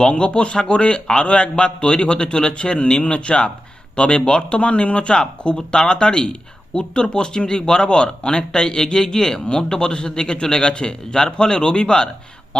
বঙ্গোপসাগরে আরও একবার তৈরি হতে চলেছে নিম্নচাপ। তবে বর্তমান নিম্নচাপ খুব তাড়াতাড়ি উত্তর পশ্চিম দিক বরাবর অনেকটাই এগিয়ে গিয়ে মধ্যপ্রদেশের দিকে চলে গেছে, যার ফলে রবিবার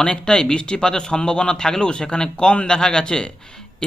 অনেকটাই বৃষ্টিপাতের সম্ভাবনা থাকলেও সেখানে কম দেখা গেছে।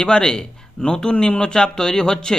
এবারে নতুন নিম্নচাপ তৈরি হচ্ছে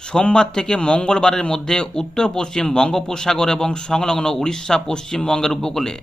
সোমবার থেকে মঙ্গলবারের মধ্যে উত্তর পশ্চিম বঙ্গোপসাগর এবং সংলগ্ন উড়িষ্যা পশ্চিমবঙ্গের উপকূলে।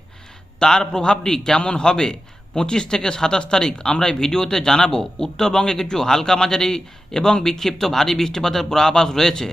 তার প্রভাবটি কেমন হবে পঁচিশ থেকে সাতাশ তারিখ আমরা এই ভিডিওতে জানাব উত্তরবঙ্গে কিছু হালকা মাঝারি এবং বিক্ষিপ্ত ভারী বৃষ্টিপাতের পূর্বাভাস রয়েছে।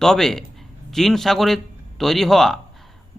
তবে চীন সাগরে তৈরি হওয়া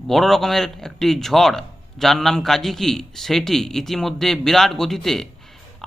বড় রকমের একটি ঝড়, যার নাম কাজিকি, সেটি ইতিমধ্যে বিরাট গতিতে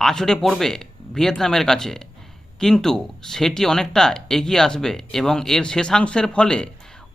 আছড়ে পড়বে ভিয়েতনামের কাছে। কিন্তু সেটি অনেকটা এগিয়ে আসবে এবং এর শেষাংশের ফলে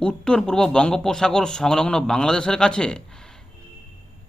উত্তর পূর্ব বঙ্গোপসাগর সংলগ্ন বাংলাদেশের কাছে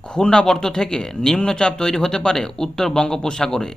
ঘূর্ণাবর্ত থেকে নিম্নচাপ তৈরি হতে পারে উত্তর বঙ্গোপসাগরে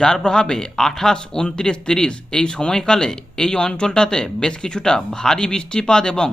যার প্রভাবে আঠাশ, উনত্রিশ, তিরিশ এই সময়কালে এই অঞ্চলটাতে বেশ কিছুটা ভারী বৃষ্টিপাত এবং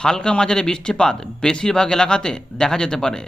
হালকা মাঝারি বৃষ্টিপাত বেশিরভাগ এলাকাতে দেখা যেতে পারে।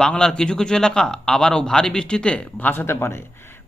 বাংলার কিছু কিছু এলাকা আবারও ভারী বৃষ্টিতে ভাসাতে পারে।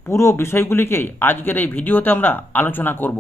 পুরো বিষয়গুলিকেই আজকের এই ভিডিওতে আমরা আলোচনা করব।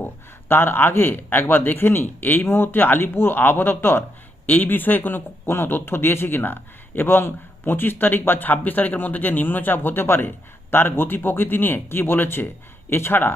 তার আগে একবার দেখে নিই, এই মুহূর্তে আলিপুর আবহাওয়া দপ্তর এই বিষয়ে কোনো কোনো তথ্য দিয়েছে কি না? এবং পঁচিশ তারিখ বা ছাব্বিশ তারিখের মধ্যে যে নিম্নচাপ হতে পারে, তার গতি প্রকৃতি নিয়ে কি বলেছে? এছাড়া,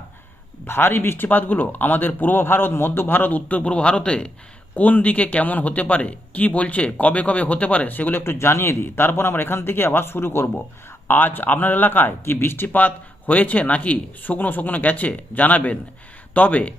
ভারী বৃষ্টিপাতগুলো আমাদের পূর্ব ভারত, মধ্য ভারত, উত্তর পূর্ব ভারতে কোন দিকে কেমন হতে পারে, কি বলছে, কবে কবে হতে পারে, সেগুলো একটু জানিয়ে দিই। তারপর আমরা এখান থেকে আবার শুরু করব। আজ আপনার এলাকায় কি বৃষ্টিপাত হয়েছে নাকি শুকনো শুকনো গেছে, জানাবেন। তবে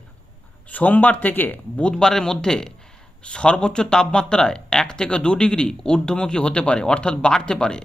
সোমবার থেকে বুধবারের মধ্যে সর্বোচ্চ তাপমাত্রায় এক থেকে দু ডিগ্রি ঊর্ধ্বমুখী হতে পারে, অর্থাৎ বাড়তে পারে।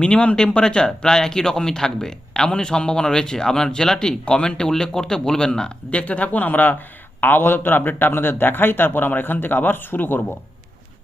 মিনিমাম টেম্পারেচার প্রায় একই রকমই থাকবে, এমনই সম্ভাবনা রয়েছে। আপনার জেলাটি কমেন্টে উল্লেখ করতে বলবেন না। দেখতে থাকুন, আমরা আবহাওয়া দপ্তর আপডেটটা আপনাদের দেখাই, তারপর আমরা এখান থেকে আবার শুরু করব।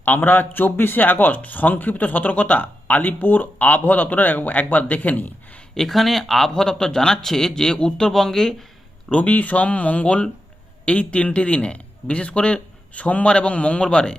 আমরা চব্বিশে আগস্ট সংক্ষিপ্ত সতর্কতা আলিপুর আবহাওয়া দপ্তরের একবার দেখে নিই। এখানে আবহাওয়া দপ্তর জানাচ্ছে যে, উত্তরবঙ্গে রবি সোম মঙ্গল এই তিনটি দিনে, বিশেষ করে সোমবার এবং মঙ্গলবারে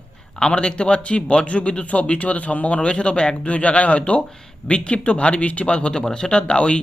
আমরা দেখতে পাচ্ছি বজ্রবিদ্যুৎ সহ বৃষ্টিপাতের সম্ভাবনা রয়েছে, তবে এক দুই জায়গায় হয়তো বিক্ষিপ্ত ভারী বৃষ্টিপাত হতে পারে। সেটা ওই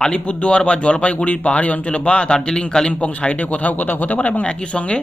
আলিপুরদুয়ার বা জলপাইগুড়ির পাহাড়ি অঞ্চলে বা দার্জিলিং, কালিম্পং সাইডে কোথাও কোথাও হতে পারে এবং একই সঙ্গে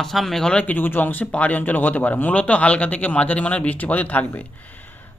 আসাম, মেঘালয়ের কিছু কিছু অংশে পাহাড়ি অঞ্চলে হতে পারে। মূলত হালকা থেকে মাঝারি মানের বৃষ্টিপাতই থাকবে।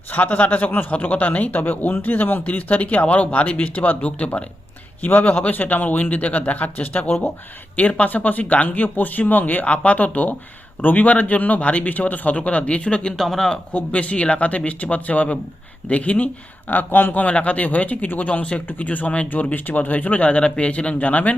সাতাশ আঠাশে কোনো সতর্কতা নেই, তবে উনত্রিশ এবং তিরিশ তারিখে আবারও ভারী বৃষ্টিপাত ঢুকতে পারে। কীভাবে হবে সেটা আমরা উইন্ডি দেখা দেখার চেষ্টা করব। এর পাশাপাশি গাঙ্গীয় পশ্চিমবঙ্গে আপাতত রবিবারের জন্য ভারী বৃষ্টিপাতের সতর্কতা দিয়েছিল, কিন্তু আমরা খুব বেশি এলাকাতে বৃষ্টিপাত সেভাবে দেখিনি। কম কম এলাকাতেই হয়েছে। কিছু কিছু অংশে একটু কিছু সময় জোর বৃষ্টিপাত হয়েছিল, যারা যারা পেয়েছিলেন জানাবেন।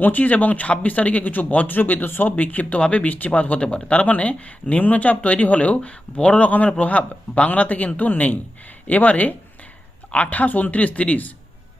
পঁচিশ এবং ছাব্বিশ তারিখে কিছু বজ্র বিদ্যুৎ সহ বিক্ষিপ্তভাবে বৃষ্টিপাত হতে পারে। তার মানে নিম্নচাপ তৈরি হলেও বড় রকমের প্রভাব বাংলাতে কিন্তু নেই। এবারে আঠাশ, উনত্রিশ, তিরিশ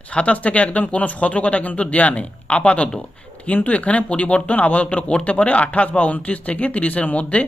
সাতাশ থেকে একদম কোনো সতর্কতা কিন্তু দেয়া নেই, আপাতত। কিন্তু এখানে পরিবর্তন আবহাওয়া করতে পারে, আঠাশ বা উনত্রিশ থেকে তিরিশের মধ্যে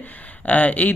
এই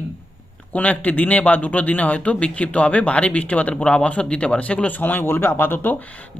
কোনো একটি দিনে বা দুটো দিনে হয়তো বিক্ষিপ্তভাবে ভারী বৃষ্টিপাতের পুরো আভাসও দিতে পারে। সেগুলো সময় বলবে আপাতত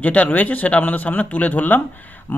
যেটা রয়েছে সেটা আপনাদের সামনে তুলে ধরলাম।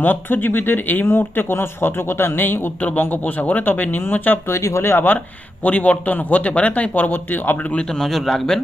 মৎস্যজীবীদের এই মুহূর্তে কোনো সতর্কতা নেই উত্তর বঙ্গোপসাগরে, তবে নিম্নচাপ তৈরি হলে আবার পরিবর্তন হতে পারে, তাই পরবর্তী আপডেটগুলিতে নজর রাখবেন।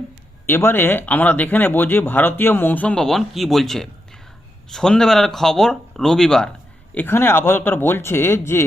এবারে আমরা দেখে নেব যে ভারতীয় মৌসুম ভবন কী বলছে। সন্ধেবেলার খবর রবিবার। এখানে আবহাওয়া বলছে যে,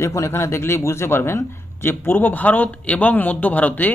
দেখুন, এখানে দেখলেই বুঝতে পারবেন যে পূর্ব ভারত এবং মধ্য ভারতে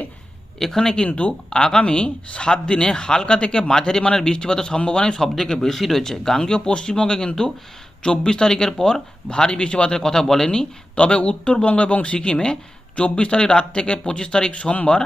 এখানে কিন্তু আগামী সাত দিনে হালকা থেকে মাঝারি মানের বৃষ্টিপাতের সম্ভাবনাই সবথেকে বেশি রয়েছে। গাঙ্গেয় পশ্চিমবঙ্গে কিন্তু চব্বিশ তারিখের পর ভারী বৃষ্টিপাতের কথা বলেনি। তবে উত্তরবঙ্গ এবং সিকিমে চব্বিশ তারিখ রাত থেকে পঁচিশ তারিখ সোমবার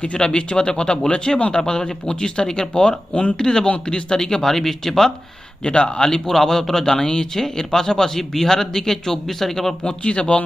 কিছুটা বৃষ্টিপাতের কথা বলেছে এবং তার পাশাপাশি পঁচিশ তারিখের পর উনত্রিশ এবং তিরিশ তারিখে ভারী বৃষ্টিপাত, যেটা আলিপুর আবহাওয়া জানিয়েছে। এর পাশাপাশি বিহারের দিকে চব্বিশ তারিখের পর পঁচিশ এবং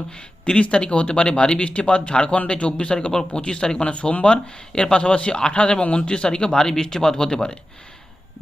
তিরিশ তারিখে হতে পারে ভারী বৃষ্টিপাত, ঝাড়খণ্ডে চব্বিশ তারিখের পর পঁচিশ তারিখ মানে সোমবার, এর পাশাপাশি আঠাশ এবং উনত্রিশ তারিখে ভারী বৃষ্টিপাত হতে পারে।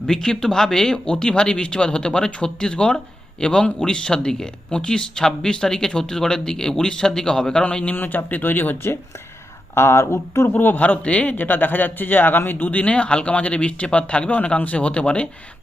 বিক্ষিপ্তভাবে অতি ভারী বৃষ্টিপাত হতে পারে ছত্তিশগড় এবং উড়িষ্যার দিকে, পঁচিশ, ছাব্বিশ তারিখে ছত্তিশগড়ের দিকে উড়িষ্যার দিকে হবে, কারণ ওই নিম্নচাপটি তৈরি হচ্ছে। আর উত্তর পূর্ব ভারতে যেটা দেখা যাচ্ছে যে আগামী দুদিনে হালকা মাঝারি বৃষ্টিপাত থাকবে, অনেকাংশে হতে পারে।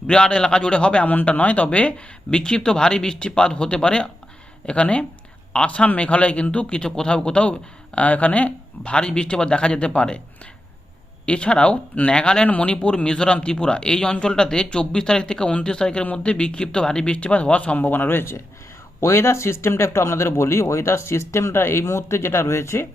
বিরাট এলাকা জুড়ে হবে এমনটা নয়, তবে বিক্ষিপ্ত ভারী বৃষ্টিপাত হতে পারে। এখানে আসাম, মেঘালয় কিন্তু কিছু কোথাও কোথাও এখানে ভারী বৃষ্টিপাত দেখা যেতে পারে। এছাড়াও নাগাল্যান্ড, মণিপুর, মিজোরাম, ত্রিপুরা এই অঞ্চলটাতে চব্বিশ তারিখ থেকে উনত্রিশ তারিখের মধ্যে বিক্ষিপ্ত ভারী বৃষ্টিপাত হওয়ার সম্ভাবনা রয়েছে। ওয়েদার সিস্টেমটা একটু আপনাদের বলি। ওয়েদার সিস্টেমটা এই মুহূর্তে যেটা রয়েছে,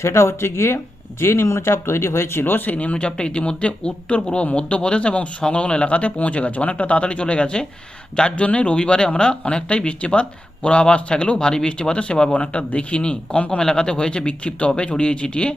সেটা হচ্ছে গিয়ে যে নিম্নচাপ তৈরি হয়েছিল, সেই নিম্নচাপটা ইতিমধ্যে উত্তর, পূর্ব, মধ্যপ্রদেশ এবং সংলগ্ন এলাকাতে পৌঁছে গেছে। অনেকটা তাড়াতাড়ি চলে গেছে। যার জন্যই রবিবারে আমরা অনেকটাই বৃষ্টিপাত, পূর্বাভাস থাকলেও ভারী বৃষ্টিপাতে সেভাবে অনেকটা দেখিনি। কম কম এলাকাতে হয়েছে বিক্ষিপ্তভাবে, ছড়িয়ে ছিটিয়ে।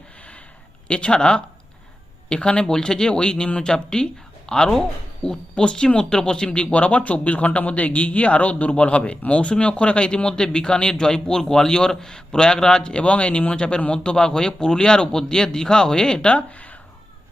এছাড়া এখানে বলছে যে ওই নিম্নচাপটি আরও পশ্চিম, উত্তর, পশ্চিম দিক বরাবর চব্বিশ ঘণ্টার মধ্যে এগিয়ে গিয়ে আরও দুর্বল হবে। মৌসুমী অক্ষরেখা ইতিমধ্যে বিকানির, জয়পুর, গোয়ালিয়র, প্রয়াগরাজ এবং এই নিম্নচাপের মধ্যভাগ হয়ে পুরুলিয়ার উপর দিয়ে দীঘা হয়ে এটা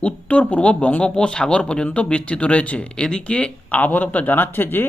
উত্তর পূর্ব বঙ্গোপসাগর পর্যন্ত বিস্তৃত রয়েছে। এদিকে আবহাওয়া দপ্তর জানাচ্ছে যে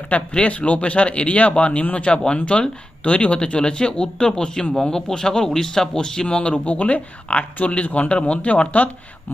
একটা ফ্রেশ লো প্রেশার এরিয়া বা নিম্নচাপ অঞ্চল তৈরি হতে চলেছে উত্তর, পশ্চিম বঙ্গোপসাগর, উড়িষ্যা, পশ্চিমবঙ্গের উপকূলে আটচল্লিশ ঘণ্টার মধ্যে, অর্থাৎ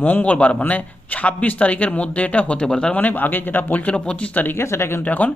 মঙ্গলবার মানে ছাব্বিশ তারিখের মধ্যে এটা হতে পারে। তার মানে আগে যেটা বলছিল পঁচিশ তারিখে, সেটা কিন্তু এখন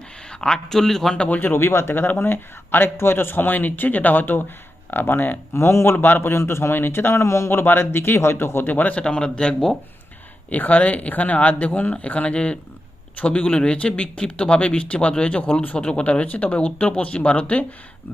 আটচল্লিশ ঘণ্টা বলছে রবিবার থেকে। তার মানে আরেকটু হয়তো সময় নিচ্ছে, যেটা হয়তো মানে মঙ্গলবার পর্যন্ত সময় নিচ্ছে। তার মানে মঙ্গলবারের দিকেই হয়তো হতে পারে, সেটা আমরা দেখব। এখানে এখানে আর দেখুন, এখানে যে ছবিগুলি রয়েছে, বিক্ষিপ্তভাবে বৃষ্টিপাত রয়েছে, হলুদ সতর্কতা রয়েছে, তবে উত্তর পশ্চিম ভারতে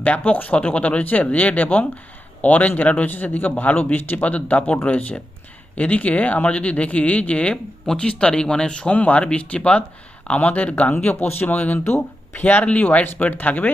ব্যাপক সতর্কতা রয়েছে, রেড এবং অরেঞ্জ যেটা রয়েছে সেদিকে ভালো বৃষ্টিপাতের দাপট রয়েছে। এদিকে আমরা যদি দেখি যে পঁচিশ তারিখ মানে সোমবার বৃষ্টিপাত আমাদের গাঙ্গীয় পশ্চিমবঙ্গে কিন্তু ফেয়ারলি ওয়াইড স্প্রেড থাকবে,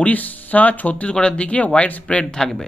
উড়িষ্যা, ছত্তিশগড়ের দিকে ওয়াইড স্প্রেড থাকবে।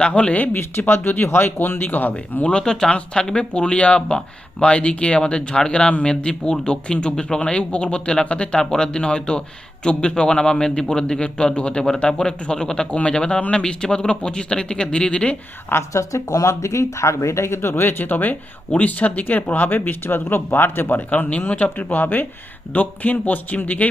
তাহলে বৃষ্টিপাত যদি হয়, কোন দিকে হবে? মূলত চান্স থাকবে পুরুলিয়া বা- এদিকে আমাদের ঝাড়গ্রাম, মেদিনীপুর, দক্ষিণ চব্বিশ পরগনা, এই উপকূলবর্তী এলাকাতে তারপরের দিন হয়তো চব্বিশ পরগনা বা মেদিনীপুরের দিকে একটু আধটু হতে পারে। তারপরে একটু সতর্কতা কমে যাবে। তার মানে বৃষ্টিপাতগুলো পঁচিশ তারিখ থেকে ধীরে ধীরে আস্তে আস্তে কমার দিকেই থাকবে। এটাই কিন্তু রয়েছে। তবে উড়িষ্যার দিকের প্রভাবে বৃষ্টিপাতগুলো বাড়তে পারে। কারণ নিম্নচাপটির প্রভাবে দক্ষিণ পশ্চিম দিকেই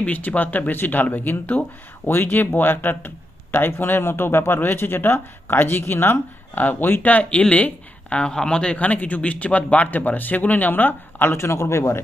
বৃষ্টিপাতটা বেশি ঢালবে। কিন্তু ওই যে একটা টাইফুনের মতো ব্যাপার রয়েছে যেটা কাজিকি নাম ওইটা এলে আমাদের এখানে কিছু বৃষ্টিপাত বাড়তে পারে। সেগুলো নিয়ে আমরা আলোচনা করব এবারে।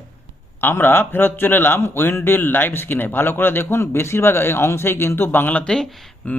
আমরা ফেরত চলে এলাম উইন্ডিল লাইভ স্ক্রিনে। ভালো করে দেখুন, বেশিরভাগ অংশেই কিন্তু বাংলাতে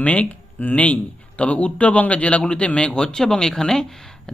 মেঘ নেই। তবে উত্তরবঙ্গের জেলাগুলিতে মেঘ হচ্ছে এবং এখানে,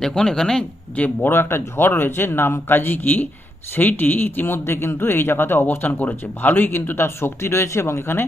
দেখুন, এখানে যে বড় একটা ঝড় রয়েছে, নাম কাজিকি সেইটি ইতিমধ্যে কিন্তু এই জায়গাতে অবস্থান করেছে। ভালোই কিন্তু তার শক্তি রয়েছে এবং এখানে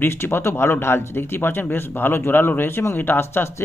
বৃষ্টিপাতও ভালো ঢালছে। দেখতেই পাচ্ছেন, বেশ ভালো জোরালো রয়েছে এবং এটা আস্তে আস্তে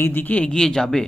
এই দিকে এগিয়ে যাবে।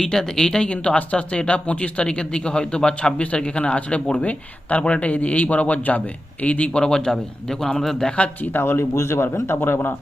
এইটা, এইটাই কিন্তু আস্তে আস্তে এটা পঁচিশ তারিখের দিকে হয়তো বা ছাব্বিশ তারিখ এখানে আছড়ে পড়বে। তারপরে এটা এই বরাবর যাবে, এই দিক বরাবর যাবে। দেখুন আমাদের দেখাচ্ছি, তাহলে বুঝতে পারবেন। তারপরে আমরা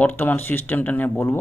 বর্তমান সিস্টেমটা নিয়ে বলব।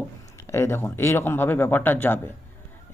এই দেখুন এই রকমভাবে ব্যাপারটা যাবে।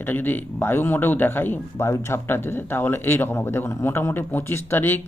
এটা যদি বায়ু মোডেও দেখাই, বায়ুর ঝাপটাতে তাহলে এই রকম হবে। দেখুন, মোটামুটি পঁচিশ তারিখ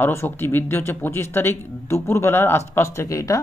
আরও শক্তি বৃদ্ধি হচ্ছে। পঁচিশ তারিখ দুপুরবেলার আশপাশ থেকে এটা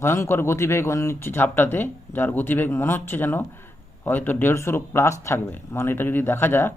ভয়ঙ্কর গতিবেগ নিচ্ছে ঝাপটাতে, যার গতিবেগ মনে হচ্ছে যেন হয়তো দেড়শোর প্লাস থাকবে। মানে এটা যদি দেখা যাক,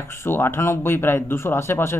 একশো আটানব্বই প্রায় দুশোর আশেপাশে,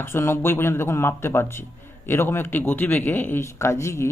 একশো নব্বই পর্যন্ত দেখুন মাপতে পারছি। এরকম একটি গতিবেগে এই কাজিকি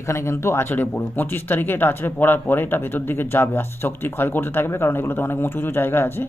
এখানে কিন্তু আছড়ে পড়বে। পঁচিশ তারিখে এটা আছড়ে পড়ার পরে এটা ভেতর দিকে যাবে, আস্তে শক্তি ক্ষয় করতে থাকবে, কারণ এগুলোতে অনেক উঁচু উঁচু জায়গা আছে।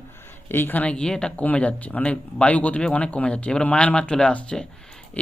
এইখানে গিয়ে এটা কমে যাচ্ছে মানে বায়ু গতিবেগ অনেক কমে যাচ্ছে। এবারে মায়ানমার চলে আসছে।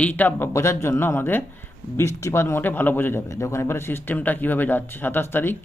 এইটা বোঝার জন্য আমাদের বৃষ্টিপাত মোটে ভালো বোঝা যাবে। দেখুন, এবারে সিস্টেমটা কীভাবে যাচ্ছে? সাতাশ তারিখ,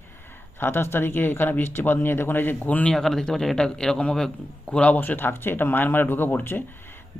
সাতাশ তারিখে এখানে বৃষ্টিপাত নিয়ে দেখুন, এই যে ঘূর্ণি আকারে দেখতে পাচ্ছেন, এটা এরকমভাবে ঘোরা অবস্থায় থাকছে, এটা মায়ানমারে ঢুকে পড়ছে।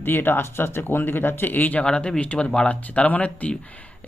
দিয়ে এটা আস্তে আস্তে কোন দিকে যাচ্ছে? এই জায়গাটাতে বৃষ্টিপাত বাড়াচ্ছে। তার মানে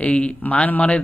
এই মায়ানমারের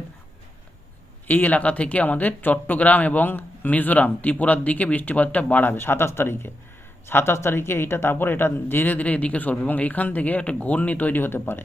এই এলাকা থেকে আমাদের চট্টগ্রাম এবং মিজোরাম, ত্রিপুরার দিকে বৃষ্টিপাতটা বাড়াবে সাতাশ তারিখে। সাতাশ তারিখে এইটা তারপরে এটা ধীরে ধীরে এদিকে সরবে এবং এইখান থেকে একটা ঘূর্ণি তৈরি হতে পারে।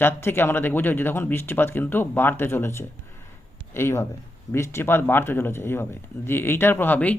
যার থেকে আমরা দেখব যে দেখুন বৃষ্টিপাত কিন্তু বাড়তে চলেছে। এইভাবে বৃষ্টিপাত বাড়তে চলেছে এইভাবে। এইটার প্রভাবেই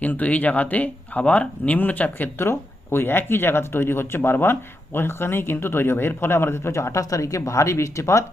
কিন্তু এই জায়গাতে আবার নিম্নচাপ ক্ষেত্র ওই একই জায়গাতে তৈরি হচ্ছে বারবার। ওইখানেই কিন্তু তৈরি হবে। এর ফলে আমরা দেখতে পাচ্ছি আঠাশ তারিখে ভারী বৃষ্টিপাত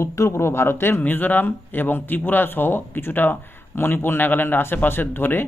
উত্তর পূর্ব ভারতের, মিজোরাম এবং ত্রিপুরা সহ কিছুটা মণিপুর নাগাল্যান্ড আশেপাশের ধরে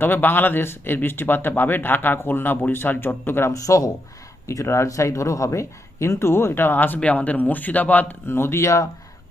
তবে বাংলাদেশ এর বৃষ্টিপাতটা পাবে ঢাকা, খুলনা, বরিশাল, চট্টগ্রাম সহ কিছুটা রাজশাহী ধরেও হবে। কিন্তু এটা আসবে আমাদের মুর্শিদাবাদ, নদিয়া,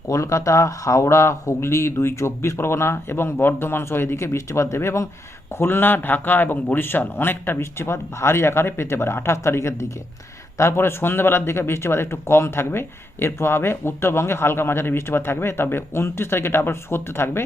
কলকাতা, হাওড়া, হুগলি, দুই চব্বিশ পরগনা এবং বর্ধমান সহ এদিকে বৃষ্টিপাত দেবে এবং খুলনা, ঢাকা এবং বরিশাল অনেকটা বৃষ্টিপাত ভারী আকারে পেতে পারে আঠাশ তারিখের দিকে। তারপরে সন্ধ্যেবেলার দিকে বৃষ্টিপাত একটু কম থাকবে। এর প্রভাবে উত্তরবঙ্গে হালকা মাঝারি বৃষ্টিপাত থাকবে, তবে উনত্রিশ তারিখে এটা আবার সরতে থাকবে।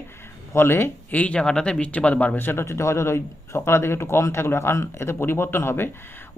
ফলে এই জায়গাটাতে বৃষ্টিপাত বাড়বে। সেটা হচ্ছে হয়তো ওই সকালের দিকে একটু কম থাকল, এখন এতে পরিবর্তন হবে।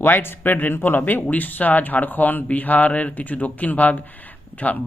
ওয়াইড স্প্রেড রেনফল হবে। উড়িষ্যা, ঝাড়খণ্ড, বিহারের কিছু দক্ষিণ ভাগ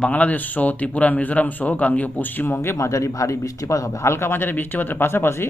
বাংলাদেশ সহ, ত্রিপুরা, মিজোরাম সহ, গাঙ্গীয় পশ্চিমবঙ্গে মাঝারি ভারী বৃষ্টিপাত হবে। হালকা মাঝারি বৃষ্টিপাতের পাশাপাশি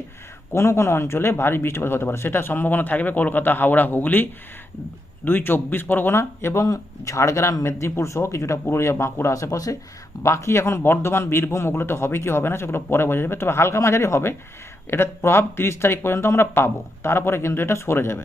কোনো কোনো অঞ্চলে ভারী বৃষ্টিপাত হতে পারে। সেটা সম্ভাবনা থাকবে কলকাতা, হাওড়া, হুগলি। দুই চব্বিশ পরগনা এবং ঝাড়গ্রাম, মেদিনীপুর সহ কিছুটা পুরুলিয়া, বাঁকুড়া আশেপাশে। বাকি এখন বর্ধমান, বীরভূম ওগুলোতে হবে কি হবে না সেগুলো পরে বোঝা যাবে। তবে হালকা মাঝারি হবে। এটা প্রভাব তিরিশ তারিখ পর্যন্ত আমরা পাবো। তারপরে কিন্তু এটা সরে যাবে।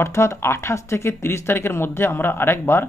অর্থাৎ আঠাশ থেকে তিরিশ তারিখের মধ্যে আমরা আরেকবার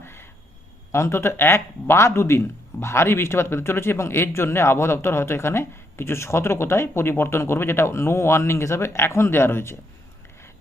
অন্তত এক বা দুদিন ভারী বৃষ্টিপাত পেতে চলেছে এবং এর জন্য আবহাওয়া দপ্তর হয়তো এখানে কিছু সতর্কতায় পরিবর্তন করবে, যেটা নো ওয়ার্নিং হিসাবে এখন দেওয়া রয়েছে।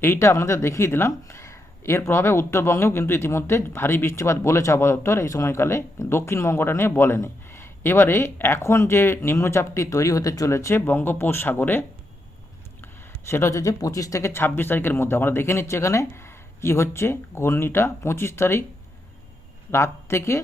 এইটা আপনাদের দেখিয়ে দিলাম। এর প্রভাবে উত্তরবঙ্গেও কিন্তু ইতিমধ্যে ভারী বৃষ্টিপাত বলেছে আবহাওয়া এই সময়কালে দক্ষিণবঙ্গটা নিয়ে বলেনি। এবারে এখন যে নিম্নচাপটি তৈরি হতে চলেছে বঙ্গোপসাগরে, সেটা হচ্ছে যে পঁচিশ থেকে ছাব্বিশ তারিখের মধ্যে। আমরা দেখে নিচ্ছি এখানে কি হচ্ছে। ঘূর্ণিটা পঁচিশ তারিখ রাত থেকে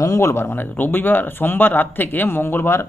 মঙ্গলবার মানে রবিবার, সোমবার রাত থেকে মঙ্গলবার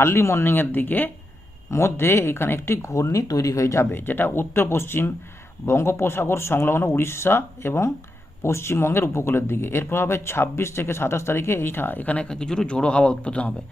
আর্লি মর্নিংয়ের দিকে মধ্যে এখানে একটি ঘূর্ণি তৈরি হয়ে যাবে, যেটা উত্তর পশ্চিম বঙ্গোপসাগর সংলগ্ন উড়িষ্যা এবং পশ্চিমবঙ্গের উপকূলের দিকে। এর প্রভাবে ছাব্বিশ থেকে সাতাশ তারিখে এইটা এখানে কিছুটা ঝোড়ো হাওয়া উৎপন্ন হবে।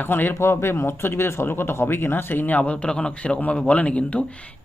এখন এর প্রভাবে মৎস্যজীবীদের সতর্কতা হবে কি না সেই নিয়ে আবহাওয়া এখনও সেরকমভাবে বলেনি, কিন্তু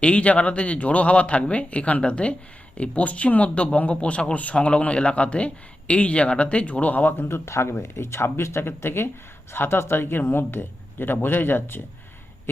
এই জায়গাটাতে যে ঝোড়ো হাওয়া থাকবে, এখানটাতে এই পশ্চিম মধ্য বঙ্গোপসাগর সংলগ্ন এলাকাতে এই জায়গাটাতে ঝোড়ো হাওয়া কিন্তু থাকবে। এই ছাব্বিশ তারিখ থেকে সাতাশ তারিখের মধ্যে, যেটা বোঝাই যাচ্ছে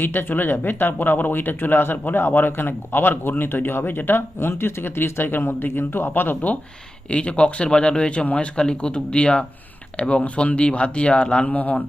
এইটা চলে যাবে, তারপর আবার ওইটা চলে আসার ফলে আবার এখানে আবার ঘূর্ণি তৈরি হবে, যেটা উনত্রিশ থেকে তিরিশ তারিখের মধ্যে কিন্তু আপাতত এই যে কক্সের বাজার রয়েছে, মহেশখালী, কুতুবদিয়া এবং সন্দ্বীপ, হাতিয়া, লালমোহন,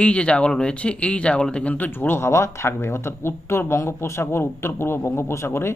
এই যে জায়গাগুলো রয়েছে, এই জায়গাগুলোতে কিন্তু ঝোড়ো হাওয়া থাকবে। অর্থাৎ উত্তর বঙ্গোপসাগর, উত্তর পূর্ব বঙ্গোপসাগরে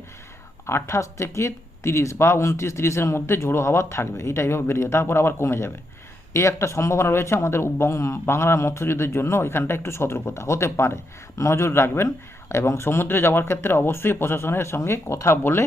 আঠাশ থেকে তিরিশ বা উনত্রিশ তিরিশের মধ্যে ঝোড়ো হাওয়া থাকবে, এইটা এইভাবে বেরিয়ে যাবে, তারপর আবার কমে যাবে। এই একটা সম্ভাবনা রয়েছে আমাদের বাংলার মৎস্যযুদ্ধের জন্য, এখানটা একটু সতর্কতা হতে পারে। নজর রাখবেন এবং সমুদ্রে যাওয়ার ক্ষেত্রে অবশ্যই প্রশাসনের সঙ্গে কথা বলে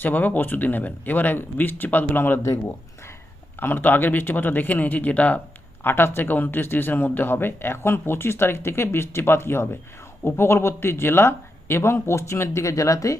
সেভাবে প্রস্তুতি নেবেন। এবারে বৃষ্টিপাতগুলো আমরা দেখব। আমরা তো আগের বৃষ্টিপাতটা দেখে নিয়েছি, যেটা আঠাশ থেকে উনত্রিশ তিরিশের মধ্যে হবে। এখন পঁচিশ তারিখ থেকে বৃষ্টিপাত কী হবে? উপকূলবর্তী জেলা এবং পশ্চিমের দিকে জেলাতে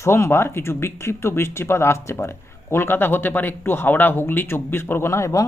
সোমবার কিছু বিক্ষিপ্ত বৃষ্টিপাত আসতে পারে। কলকাতা হতে পারে একটু হাওড়া, হুগলি, চব্বিশ পরগনা এবং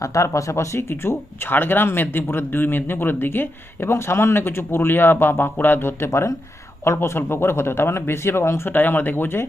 আহ, তার পাশাপাশি কিছু ঝাড়গ্রাম মেদিনীপুরের দুই মেদিনীপুরের দিকে এবং সামান্য কিছু পুরুলিয়া বা বাঁকুড়া ধরতে পারেন অল্প স্বল্প করে হতে পারে। তার মানে বেশিরভাগ অংশটাই আমরা দেখব যে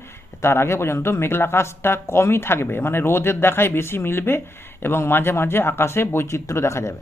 তার আগে পর্যন্ত মেঘলা আকাশটা কমই থাকবে মানে রোদের দেখায় বেশি মিলবে এবং মাঝে মাঝে আকাশে বৈচিত্র্য দেখা যাবে।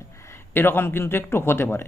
এরকম কিন্তু একটু হতে পারে।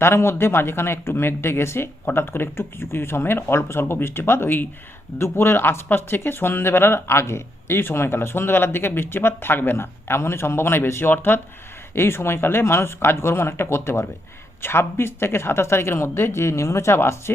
তার মধ্যে মাঝেখানে একটু মেঘ ডেকে এসে হঠাৎ করে একটু কিছু কিছু সময়ের অল্প স্বল্প বৃষ্টিপাত ওই দুপুরের আশপাশ থেকে সন্ধেবেলার আগে। এই সময়কালে সন্ধেবেলার দিকে বৃষ্টিপাত থাকবে না, এমনই সম্ভাবনাই বেশি। অর্থাৎ এই সময়কালে মানুষ কাজকর্ম অনেকটা করতে পারবে। ছাব্বিশ থেকে সাতাশ তারিখের মধ্যে যে নিম্নচাপ আসছে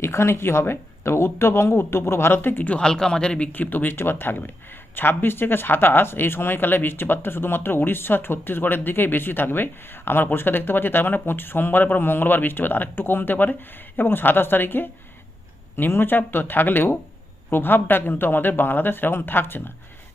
এখানে কি হবে? তবে উত্তরবঙ্গ উত্তর পূর্ব ভারতে কিছু হালকা মাঝারি বিক্ষিপ্ত বৃষ্টিপাত থাকবে। ছাব্বিশ থেকে সাতাশ এই সময়কালে বৃষ্টিপাতটা শুধুমাত্র উড়িষ্যা, ছত্তিশগড়ের দিকেই বেশি থাকবে। আমরা পরিষ্কার দেখতে পাচ্ছি, তার মানে পঁচিশ, সোমবারের পর মঙ্গলবার বৃষ্টিপাত আরেকটু কমতে পারে এবং সাতাশ তারিখে নিম্নচাপ তো থাকলেও প্রভাবটা কিন্তু আমাদের বাংলাদেশ সেরকম থাকছে না।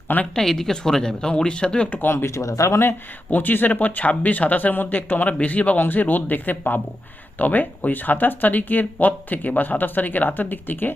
অনেকটা এদিকে সরে যাবে। তখন উড়িষ্যাতেও একটু কম বৃষ্টিপাত তার মানে পঁচিশের পর ছাব্বিশ, সাতাশের মধ্যে একটু আমরা বেশিরভাগ অংশে রোদ দেখতে পাবো। তবে ওই সাতাশ তারিখের পর থেকে বা সাতাশ তারিখের রাতের দিক থেকে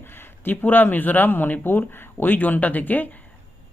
ত্রিপুরা, মিজোরাম, মণিপুর ওই জোনটা থেকে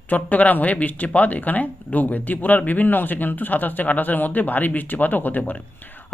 চট্টগ্রাম হয়ে বৃষ্টিপাত এখানে ঢুকবে। ত্রিপুরার বিভিন্ন অংশে কিন্তু সাতাশ থেকে আঠাশের মধ্যে ভারী বৃষ্টিপাতও হতে পারে।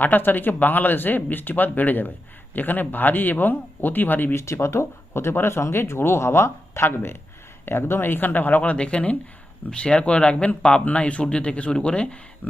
আঠাশ তারিখে বাংলাদেশে বৃষ্টিপাত বেড়ে যাবে, যেখানে ভারী এবং অতি ভারী বৃষ্টিপাতও হতে পারে। সঙ্গে ঝোড়ো হাওয়া থাকবে। একদম এইখানটা ভালো করে দেখে নিন। শেয়ার করে রাখবেন পাবনা ইসুরদি থেকে শুরু করে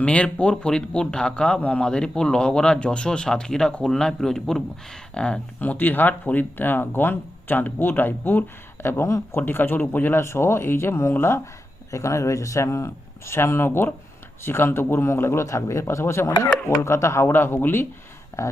মেহেরপুর, ফরিদপুর, ঢাকা মাদারীপুর লহগড়া, যশোর, সাতক্ষীরা, খুলনা, পিরোজপুর মতিরহাট ফরিদগঞ্জ চাঁদপুর, রায়পুর এবং ফটিকাছড়ি উপজেলা সহ এই যে মোংলা এখানে রয়েছে, শ্যাম, শ্যামনগর, শ্রীকান্তপুর মোংলাগুলো থাকবে। এর পাশাপাশি আমাদের কলকাতা, হাওড়া, হুগলি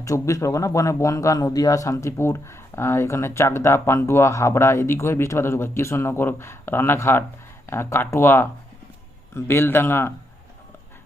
চব্বিশ পরগনা মানে বনগাঁ, নদিয়া, শান্তিপুর এখানে চাকদা, পান্ডুয়া, হাবড়া, এদিক হয়ে বৃষ্টিপাত আসবে কৃষ্ণনগর রানাঘাট কাটোয়া, বেলডাঙ্গা,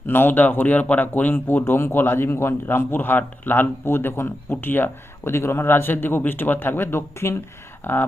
নওদা, হরিহরপাড়া, করিমপুর, ডোমকল, আজিমগঞ্জ, রামপুরহাট, লালপুর, দেখুন, পুঠিয়া ওদিকে মানে রাজশাহীর দিকেও বৃষ্টিপাত থাকবে। দক্ষিণ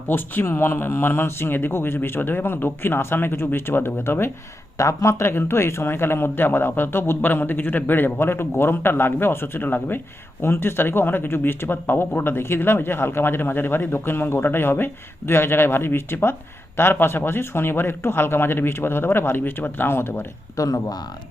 পশ্চিম মন- ময়মনসিংহ এদিকেও কিছু বৃষ্টিপাত হবে এবং দক্ষিণ আসামে কিছু বৃষ্টিপাত হবে তবে তাপমাত্রা কিন্তু এই সময়কালের মধ্যে আমাদের আপাতত বুধবারের মধ্যে কিছুটা বেড়ে যাবে। ফলে একটু গরমটা লাগবে, অস্বস্তিটা লাগবে। উনত্রিশ তারিখেও আমরা কিছু বৃষ্টিপাত পাবো, পুরোটা দেখিয়ে দিলাম। এই যে হালকা মাঝারি মাঝারি ভারী দক্ষিণবঙ্গে ওটাটাই হবে। দু এক জায়গায় ভারী বৃষ্টিপাত। তার পাশাপাশি শনিবার একটু হালকা মাঝারি বৃষ্টিপাত হতে পারে, ভারী বৃষ্টিপাত নাও হতে পারে। ধন্যবাদ।